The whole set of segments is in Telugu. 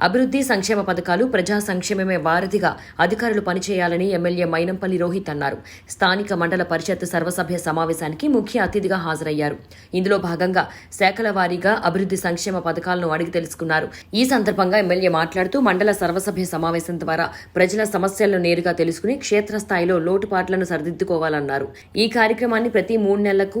అభివృద్ధి సంక్షేమ పథకాలు ప్రజా సంక్షేమమే వారధిగా అధికారులు పనిచేయాలని ఎమ్మెల్యే మైనంపల్లి రోహిత్ అన్నారు. స్థానిక మండల పరిషత్ సర్వసభ్య సమావేశానికి ముఖ్య అతిథిగా హాజరయ్యారు. ఇందులో భాగంగా శాఖల వారీగా అభివృద్ధి సంక్షేమ పథకాలను అడిగి తెలుసుకున్నారు. ఈ సందర్భంగా ఎమ్మెల్యే మాట్లాడుతూ మండల సర్వసభ్య సమావేశం ద్వారా ప్రజల సమస్యలను నేరుగా తెలుసుకుని క్షేత్రస్థాయిలో లోటుపాట్లను సరిదిద్దుకోవాలన్నారు. ఈ కార్యక్రమాన్ని ప్రతి మూడు నెలలకు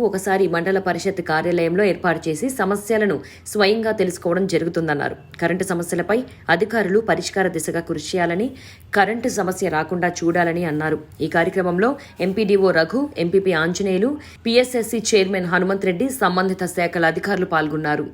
ఒకసారి మండల పరిషత్ కార్యాలయంలో ఏర్పాటు చేసి సమస్యలను స్వయంగా తెలుసుకోవడం జరుగుతుందన్నారు. కరెంటు సమస్యలపై అధికారులు పరిష్కార దిశగా కృషి చేయాలని కరెంటు సమస్య రాకుండా చూడాలని అన్నారు. ఈ కార్యక్రమంలో MPDO Raghu MPP Anjaneyulu PSSC chairman Hanumanth Reddy సంబంధిత శాఖల అధికారులు పాల్గొన్నారు.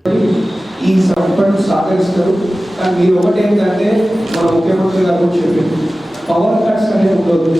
ఈ సంపన్ను కానీ ఒకటేంటంటే మన ముఖ్యమంత్రి గారు పవర్ కట్స్ అనేది ఉండదు.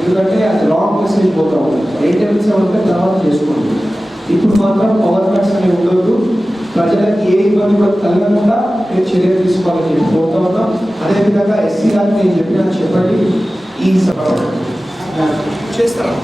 ఎందుకంటే అది లాంగ్ మెసేజ్ పోతా. ఏ టైమ్స్ ఉంటే తర్వాత చేసుకోండి. ఇప్పుడు మాత్రం పవర్ కట్స్ అనేవి ఉండదు. ప్రజలకు ఏ ఇబ్బంది కూడా కలగకుండా మీరు చర్యలు తీసుకోవాలని చెప్పి కోరుతా ఉన్నాం. అదేవిధంగా ఎస్సీ గారికి నేను చెప్పినా చెప్పండి. ఈ చేస్తారా?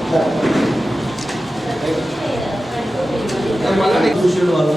చూసిన వాళ్ళు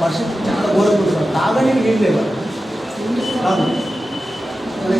పరిస్థితి చాలా సార్ తాగని నీళ్ళు లేవు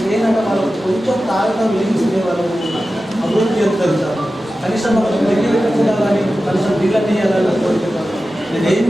ఏంటంటే వాళ్ళు కొంచెం తాగడం లేని వాళ్ళు అభివృద్ధి చెప్తారు సార్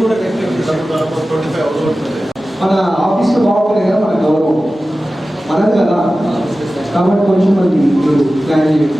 కూడా మన ఆఫీస్లో బాగుంటుంది కదా మన గౌరవం మనది కదా. కాబట్టి కొంచెం మీరు ప్లాన్ చేయండి.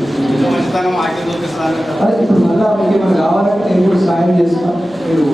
అదే ఇప్పుడు మళ్ళా మీకు ఏమైనా కావాలంటే నేను కూడా సాయం చేస్తా. మీరు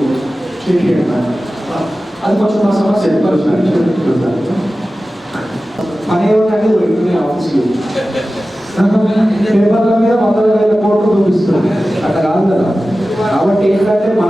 చేయండి. అది కొంచెం మా సమస్య ఏమంటే వెంటనే ఆఫీస్లో. పేపర్ల మీద వందల వేల కోట్లు చూపిస్తుంది. అట్లా కాదు కదా. కాబట్టి ఏంటంటే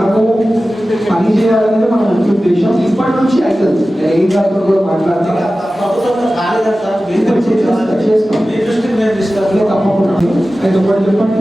పని చేయాలనేది మన ముఖ్య ఉద్దేశం ఇప్పటి నుంచి అవుతుంది ఏం కాదు కూడా మాట్లాడతా? ప్రభుత్వంలో కాలేదా సార్ ఇప్పుడు చేస్తాం, చేస్తాం. మీ దృష్టికి మేము అట్లే తీసుకెళ్తాం తప్పకుండా. అయితే ఒకటి చెప్పండి.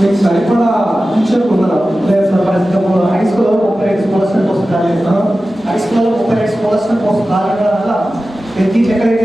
మీకు సరిపడా టీచర్ ఉన్నారా హై స్కూల్లో ముప్పై ఐదు స్కాలర్షిప్ కోసం కాలేదు హై స్కూల్లో ముప్పై ఐదు కారణం వల్ల ప్రతి ఎక్కడైతే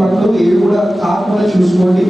పండ్లు ఏవి కూడా కాకుండా చూసుకోండి.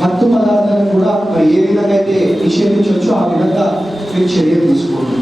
మత్తు పదార్థాలను కూడా మరి ఏ విధంగా అయితే నిషేధించవచ్చో ఆ విధంగా మీరు చర్యలు తీసుకోండి.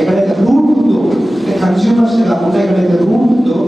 ఎక్కడైతే రూట్ ఉందో కన్స్యూమర్స్ కాకుండా ఎక్కడైతే రూట్ ఉందో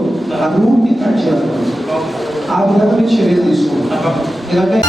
ఆ రూట్ని కట్ చేయాలి. ఆ విధంగా మీరు చర్యలు తీసుకోండి. ఎందుకంటే